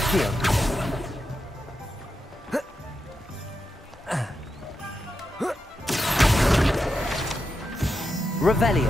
Attack him! Revelio.